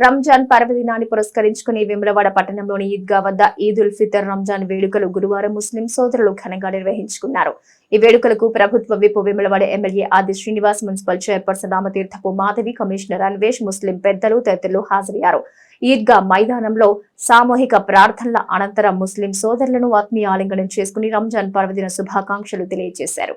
రంజాన్ పర్వదినాన్ని పురస్కరించుకుని విమలవాడ పట్టణంలోని ఈద్గా వద్ద ఈద్ ఉల్ ఫితర్ రంజాన్ వేడుకలు గురువారం ముస్లిం సోదరులు ఘనంగా నిర్వహించుకున్నారు. ఈ వేడుకలకు ప్రభుత్వ whip Vemulawada MLA Aadi Srinivas municipal chairperson Ramatheerthapu Madhavi commissioner Anvesh ముస్లిం పెద్దలు తదితరులు హాజరయ్యారు. ఈద్గా మైదానంలో సామూహిక ప్రార్థనల అనంతరం ముస్లిం సోదరులను ఆత్మీయ ఆలింగనం చేసుకుని రంజాన్ పర్వదిన శుభాకాంక్షలు తెలియజేశారు.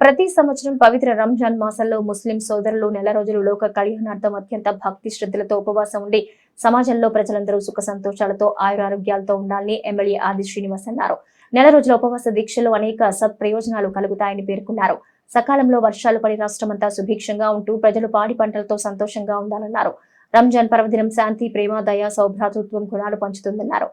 ప్రతి సంవత్సరం పవిత్ర రంజాన్ మాసంలో ముస్లిం సోదరులు నెల రోజులు లోక కళ్యాణార్థం అత్యంత భక్తి శ్రద్ధలతో ఉపవాసం ఉండి సమాజంలో ప్రజలందరూ సుఖ సంతోషాలతో ఆయురారోగ్యాలతో ఉండాలని ఎమ్మెల్యే ఆది శ్రీనివాస్ అన్నారు. నెల రోజుల ఉపవాస దీక్షలో అనేక సత్ప్రయోజనాలు కలుగుతాయని పేర్కొన్నారు. సకాలంలో వర్షాలు పడి రాష్ట్రమంతా సుభిక్షంగా ఉంటూ ప్రజలు పాడి పంటలతో సంతోషంగా ఉండాలన్నారు. రంజాన్ పర్వదినం శాంతి ప్రేమ దయ సౌభ్రాతృత్వం గుణాలు పంచుతుందన్నారు.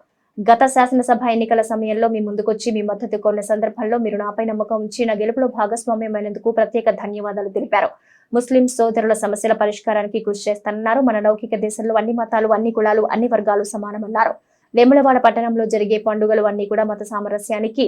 గత శాసనసభ ఎన్నికల సమయంలో మీ ముందుకొచ్చి మీ మద్దతు కోరిన సందర్భంలో మీరు నాపై నమ్మకం ఉంచి నా గెలుపులో భాగస్వామ్యమైనందుకు ప్రత్యేక ధన్యవాదాలు తెలిపారు. ముస్లిం సోదరుల సమస్యల పరిష్కారానికి కృషి చేస్తానన్నారు. మన లౌకిక దేశంలో అన్ని మతాలు అన్ని కులాలు అన్ని వర్గాలు సమానమన్నారు. వేములవాడ పట్టణంలో జరిగే పండుగలు అన్ని కూడా మత సామరస్యానికి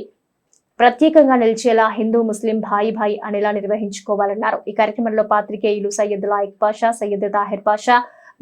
ప్రత్యేకంగా నిలిచేలా హిందూ ముస్లిం భాయి భాయి అనేలా నిర్వహించుకోవాలన్నారు. ఈ కార్యక్రమంలో పాత్రికేయులు సయ్యద్ లాయక్ పాషా సయ్యద్ తాహిర్ పాషా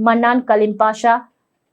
మన్నాన్ కలీం పాషా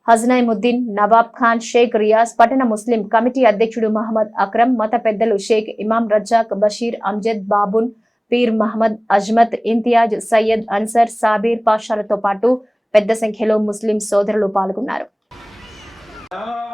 హజనైముద్దీన్ నవాబ్ ఖాన్ షేక్ రియాజ్ పట్టణ ముస్లిం కమిటీ అధ్యక్షుడు మహమ్మద్ అక్రమ్ మత పెద్దలు షేక్ ఇమాం రజాక్ బషీర్ అమ్జద్ బాబున్ పీర్ మహమ్మద్ అజ్మత్ ఇంతియాజ్ సయ్యద్ అన్సర్ సాబీర్ పాషాలతో పాటు పెద్ద సంఖ్యలో ముస్లిం సోదరులు పాల్గొన్నారు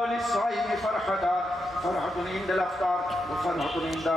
وللصائم فرحتان فرحة عند الافطار وفرحة عند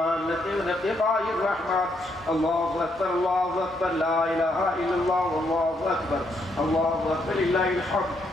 لقاء الرحمن الله اكبر الله اكبر لا اله الا الله والله اكبر الله اكبر لله الحمد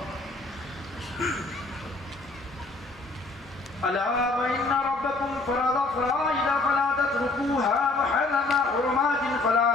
ألا وإن ربكم فرض فرائض فلا تتركوها وحرم حرمات فلا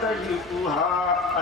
تنتهكوها.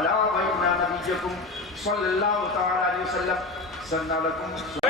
ألا وإن نبيكم صلى الله تعالى عليه وسلم سن لكم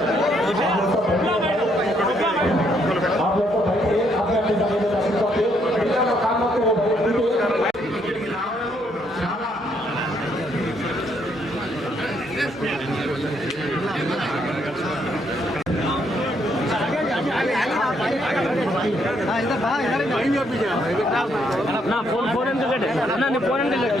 ఫోన్ ఫోన్ ఎందుకు కట్టే అన్న నీ ఫోన్ ఎందుకు కట్టే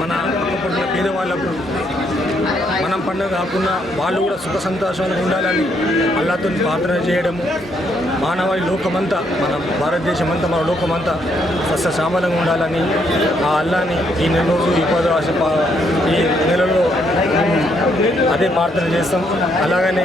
మన పక్కపడిన పేదవాళ్ళకు మనం పండుగ కాకుండా వాళ్ళు కూడా సుఖ సంతోషాలు ఉండాలని అల్లాతో ప్రార్థన చేయడం మానవాళి లోకమంతా మన భారతదేశం అంతా మన లోకమంతా సస్యశ్యామలంగా ఉండాలని ఆ అల్లాని ఈ నెల రోజు ఈ ఉపవాస అదే ప్రార్థన చేస్తాం. అలాగనే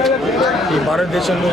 ఈ భారతదేశంలో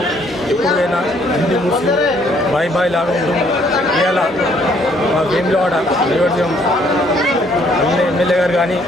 ఎప్పుడైనా హిందూ ముస్లిం బాయ్ బాయ్ లాగా ఉంటుంది ఇలా మా వేములవాడ నియోజకవర్గం ఎమ్మెల్యే గారు కానీ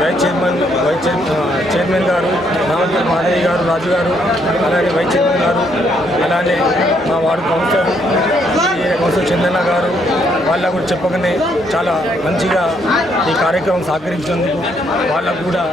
vice chairman vice chair chairman గారు రామకృష్ణ మాధవి గారు రాజు గారు అలాగే వైస్ చైర్మన్ గారు అలానే మా వార్డు కౌన్సిలర్ కౌన్సిలర్ చందన్న గారు వాళ్ళ కూడా చెప్పగానే చాలా మంచిగా ఈ కార్యక్రమం సహకరించినందుకు వాళ్ళకు కూడా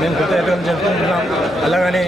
మేము కృతజ్ఞతలు చెప్పుకుంటున్నాం. అలాగనే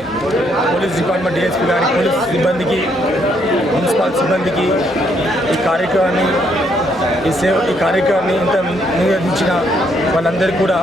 పోలీస్ డిపార్ట్మెంట్ డిఎస్పీ గారి పోలీస్ సిబ్బందికి మున్సిపల్ సిబ్బందికి ఈ కార్యక్రమాన్ని ఈ సేవ ఈ కార్యక్రమాన్ని ఇంత నిర్వహించిన వాళ్ళందరూ కూడా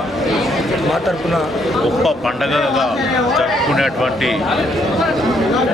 మా తరపున గొప్ప పండగగా జరుపుకునేటువంటి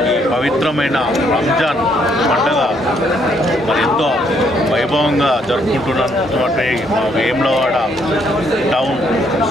ఈ పవిత్రమైన రంజాన్ పండగ మరి ఎంతో వైభవంగా జరుపుకుంటున్నటువంటి మా వేములవాడ టౌన్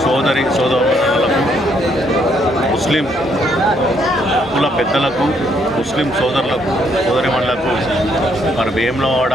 సోదరి సోదరులకు ముస్లిం కుల పెద్దలకు ముస్లిం సోదరులకు సోదరిమణులకు మరి వేములవాడ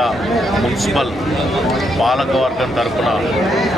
మున్సిపల్ పాలకవర్గం తరపున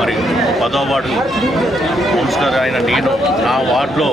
మరి పదో వార్డు కౌన్సిలర్ అయిన నేను నా వార్డులో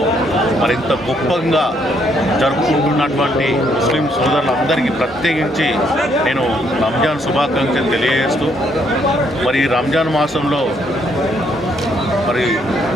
మరింత గొప్పగా జరుపుకుంటున్నటువంటి ముస్లిం సోదరులందరికీ ప్రత్యేకించి నేను రంజాన్ శుభాకాంక్షలు తెలియజేస్తూ మరి ఈ రంజాన్ మాసంలో మరి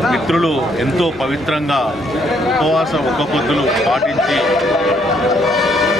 మిత్రులు ఎంతో పవిత్రంగా ఉపవాస ఒక్క పొద్దులు పాటించి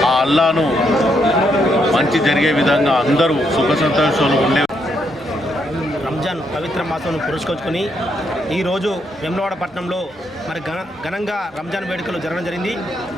ఆ అల్లాను మంచి జరిగే విధంగా అందరూ సుఖ సంతోషాలు ఉండే రంజాన్ పవిత్ర మాసంను పురస్కరించుకొని ఈరోజు వెమ్లవాడ పట్టణంలో మరి ఘన ఘనంగా రంజాన్ వేడుకలు జరగడం జరిగింది.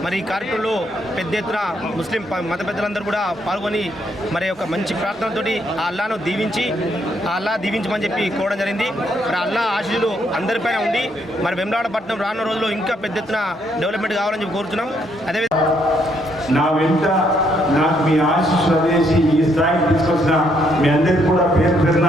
మరి ఈ కార్యక్రమంలో పెద్ద ఎత్తున ముస్లిం మత పెద్దలందరూ కూడా పాల్గొని మరి ఒక మంచి ప్రార్థనతోటి ఆ అల్లాను దీవించి ఆ అల్లా దీవించమని చెప్పి కోరడం జరిగింది. మరి అల్లా ఆశీస్సులు అందరిపైన ఉండి మరి వెమ్లవాడ పట్టణం రానున్న రోజుల్లో ఇంకా పెద్ద ఎత్తున డెవలప్మెంట్ కావాలని చెప్పి కోరుతున్నాం అదేవిధంగా నా వెంట నాకు మీ ఆశీస్సులు అనేసి ఈ స్థాయికి తీసుకొచ్చిన మీ అందరికీ కూడా పేరు పేరున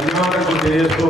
ధన్యవాదాలు తెలియజేస్తూ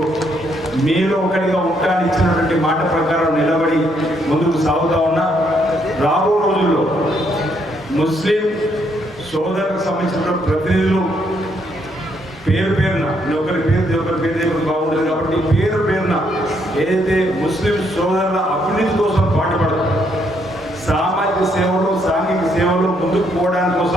మీలో ఒకరిగా ఉంటాను ఇచ్చినటువంటి మాట ప్రకారం నిలబడి ముందుకు సాగుతా ఉన్నా రాబో రోజుల్లో ముస్లిం సోదరులకు సంబంధించిన ప్రతినిధులు పేరు పేరున ఒకరి పేరు ఒకరి పేరు బాగుంటుంది కాబట్టి పేరు పేరున ఏదైతే ముస్లిం సోదరుల అభివృద్ధి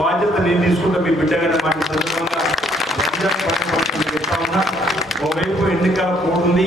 బాధ్యత నేను తీసుకుంటా మీ బిడ్డగానే మాట సందర్భంగా చెప్తా ఉన్నా. ఓవైపు ఎన్నికల కోడుంది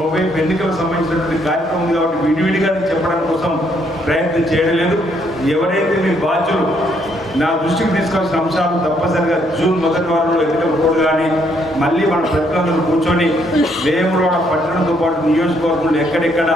ఓవైపు ఎన్నికలకు సంబంధించినటువంటి కార్యక్రమం ఉంది కాబట్టి విడివిడిగా నేను చెప్పడం కోసం ప్రయత్నం చేయడం లేదు. ఎవరైతే మీ బాధ్యులు నా దృష్టికి తీసుకోవాల్సిన అంశాలు తప్పనిసరిగా జూన్ మొదటి వారంలో ఎన్నికల కోడ్ కానీ మళ్ళీ మన ప్రతినిధులు కూర్చొని వేములవాడ పట్టణంతో పాటు నియోజకవర్గంలో ఎక్కడెక్కడ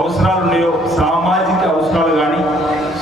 అవసరాలు ఉన్నాయో సామాజిక అవసరాలు కానీ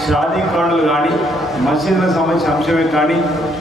షాదీఖాన్లు కానీ మసీదులకు సంబంధించిన అంశమే కానీ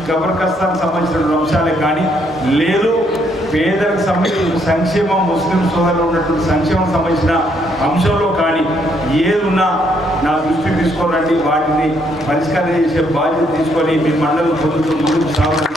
కబర్కస్తానికి సంబంధించిన అంశాలే కానీ లేదు పేదలకు సంబంధించిన సంక్షేమం ముస్లిం సోదరులు ఉన్నటువంటి సంక్షేమం సంబంధించిన అంశంలో కానీ ఏదున్నా నా దృష్టికి తీసుకోరండి వాటిని పరిష్కారం చేసే బాధ్యత తీసుకొని మీ మండలి పొందుతూ ముందుకు సాగుతున్న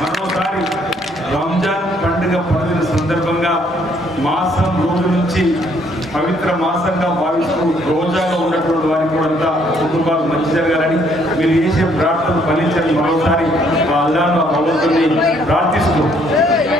మరోసారి రంజాన్ పండుగ పర్వదిన సందర్భంగా మాసం రోజు నుంచి పవిత్ర మాసంగా భావిస్తూ రోజు ఉన్నటువంటి వారికి కూడా అంతా కుటుంబాలు మంచి జరగాలని మీరు చేసే ప్రార్థన ఫలించని మరోసారి ఆ అల్లాను ఆ భగవంతుని ప్రార్థిస్తూ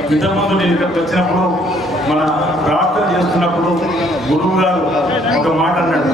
ఇంతకుముందు నేను ఇక్కడికి వచ్చినప్పుడు మన ప్రార్థన చేస్తున్నప్పుడు గురువు గారు ఒక మాట అన్నాడు.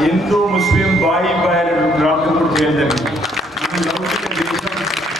హిందూ ముస్లిం బాయి బాయ్ అనేటువంటి ప్రార్థన కూడా చేయడం జరిగింది.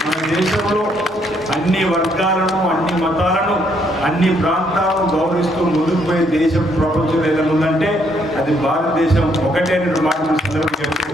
మన దేశంలో అన్ని వర్గాలను అన్ని మతాలను అన్ని ప్రాంతాలను గౌరవిస్తూ ముందుకు పోయే దేశం ప్రపంచం ఏదైనా ఉందంటే అది భారతదేశం ఒకటే మాట సందర్భంగా చెప్తూ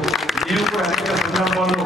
కూడా అనేక సందర్భాల్లో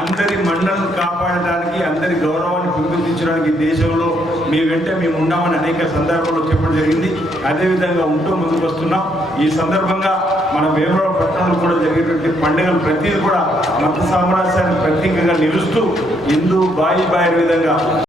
అందరి మండలను కాపాడడానికి అందరి గౌరవాన్ని పెంపొందించడానికి ఈ దేశంలో మీ వెంట మేము ఉన్నామని అనేక సందర్భాల్లో చెప్పడం జరిగింది. అదేవిధంగా ఉంటూ ముందుకు వస్తున్నాం. ఈ సందర్భంగా మన వేమరావు పట్టణంలో కూడా జరిగేటువంటి పండుగలు ప్రతిదీ కూడా మత సామరస్యానికి ప్రత్యేకంగా నిలుస్తూ హిందూ బాయి బాయి విధంగా